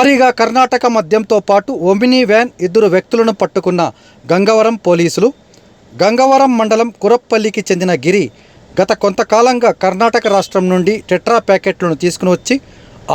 భారీగా కర్ణాటక మద్యంతో పాటు ఒమినీ వ్యాన్ ఇద్దరు వ్యక్తులను పట్టుకున్న గంగవరం పోలీసులు గంగవరం మండలం కురప్పల్లికి చెందిన గిరి గత కొంతకాలంగా కర్ణాటక రాష్ట్రం నుండి టెట్రా ప్యాకెట్లను తీసుకుని వచ్చి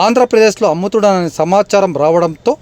ఆంధ్రప్రదేశ్లో అమ్ముతుడనని సమాచారం రావడంతో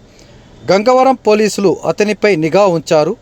గంగవరం పోలీసులు అతనిపై నిఘా ఉంచారు.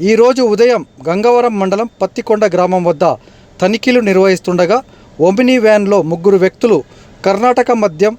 ఈరోజు ఉదయం గంగవరం మండలం పత్తికొండ గ్రామం వద్ద తనిఖీలు నిర్వహిస్తుండగా ఒమినీ వ్యాన్లో ముగ్గురు వ్యక్తులు కర్ణాటక మద్యం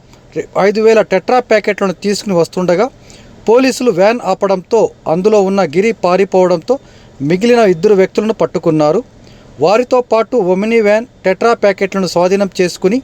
ఐదు వేల టెట్రా ప్యాకెట్లను తీసుకుని వస్తుండగా పోలీసులు వ్యాన్ ఆపడంతో అందులో ఉన్న గిరి పారిపోవడంతో మిగిలిన ఇద్దరు వ్యక్తులను పట్టుకున్నారు. వారితో పాటు ఒమినీ వ్యాన్ టెట్రా ప్యాకెట్లను స్వాధీనం చేసుకుని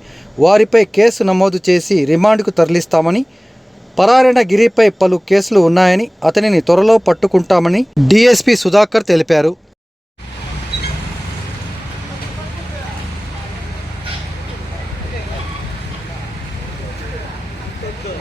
వారిపై కేసు నమోదు చేసి రిమాండ్కు తరలిస్తామని పరారైన గిరిపై పలు కేసులు ఉన్నాయని అతనిని త్వరలో పట్టుకుంటామని డీఎస్పీ సుధాకర్ తెలిపారు. Dạ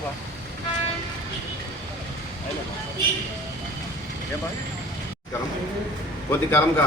vâng. Bye-bye. కొద్ది కాలంగా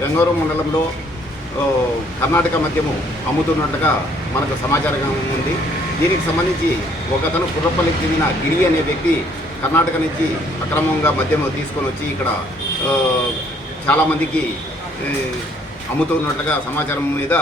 గంగవరం మండలంలో కర్ణాటక మద్యము అమ్ముతున్నట్లుగా మనకు సమాచారం ఉంది. దీనికి సంబంధించి ఒకతను కుర్రపల్లికి చెందిన గిరి అనే వ్యక్తి కర్ణాటక నుంచి అక్రమంగా మద్యము తీసుకొని వచ్చి ఇక్కడ చాలామందికి అమ్ముతున్నట్లుగా సమాచారం మీద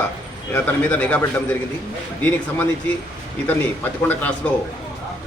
అతని మీద నిఘా పెట్టడం జరిగింది. దీనికి సంబంధించి ఇతన్ని పత్తికొండ క్రాస్లో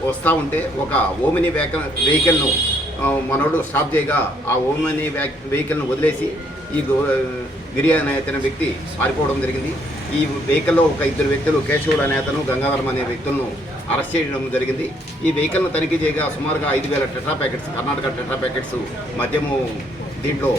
వస్తూ ఉంటే ఒక ఓమిని వెహికల్ వెహికల్ను మనోడు స్టాప్ చేయగా ఆ ఓమని వెహికల్ను వదిలేసి ఈ గో- గిరి అనే అతని వ్యక్తి పారిపోవడం జరిగింది. ఈ వెహికల్లో ఒక ఇద్దరు వ్యక్తులు కేశవుడు అనే అతను గంగాధరం అనే వ్యక్తులను అరెస్ట్ చేయడం జరిగింది. ఈ వెహికల్ను తనిఖీ చేయగా సుమారుగా ఐదు వేల tetra packets Karnataka tetra packets మద్యము దీంట్లో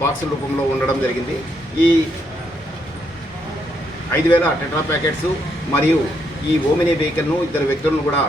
బాక్సుల రూపంలో ఉండడం జరిగింది. ఈ ఐదు వేల టెట్రా ప్యాకెట్స్ మరియు ఈ ఓమినీ వెహికల్ను ఇద్దరు వ్యక్తులను కూడా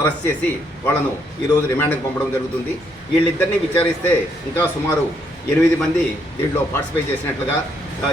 అరెస్ట్ చేసి వాళ్ళను ఈరోజు రిమాండ్కి పంపడం జరుగుతుంది. వీళ్ళిద్దరిని విచారిస్తే ఇంకా సుమారు ఎనిమిది మంది దీంట్లో పార్టిసిపేట్ చేసినట్లుగా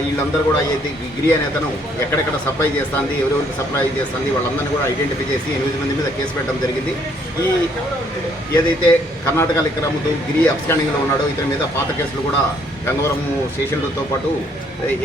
వీళ్ళందరూ కూడా ఏది గిరి అనే అతను ఎక్కడెక్కడ సప్లై చేస్తుంది ఎవరెవరికి సప్లై చేస్తుంది వాళ్ళందరినీ కూడా ఐడెంటిఫై చేసి ఎనిమిది మంది మీద కేసు పెట్టడం జరిగింది. ఈ ఏదైతే కర్ణాటక లిక్కర్ అమ్ముతూ గిరి అప్స్టాండింగ్లో ఉన్నాడో ఇతని మీద పాత కేసులు కూడా గంగవరం స్టేషన్లతో పాటు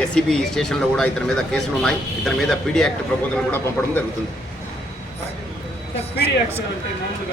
ఎస్సీబీ స్టేషన్లో కూడా ఇతని మీద కేసులు ఉన్నాయి ఇతని మీద పీడీ యాక్ట్ ప్రపోజల్ కూడా పంపడం జరుగుతుంది.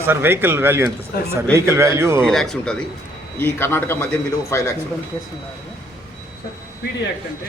సార్ వెహికల్ వాల్యూ ఎంత sir? Sir vehicle value three lakhs ఉంటుంది. ఈ కర్ణాటక మద్యం విలువ ఫైవ్ ల్యాక్స్ ఉంటుంది. పీడీ యాక్ట్ అంటే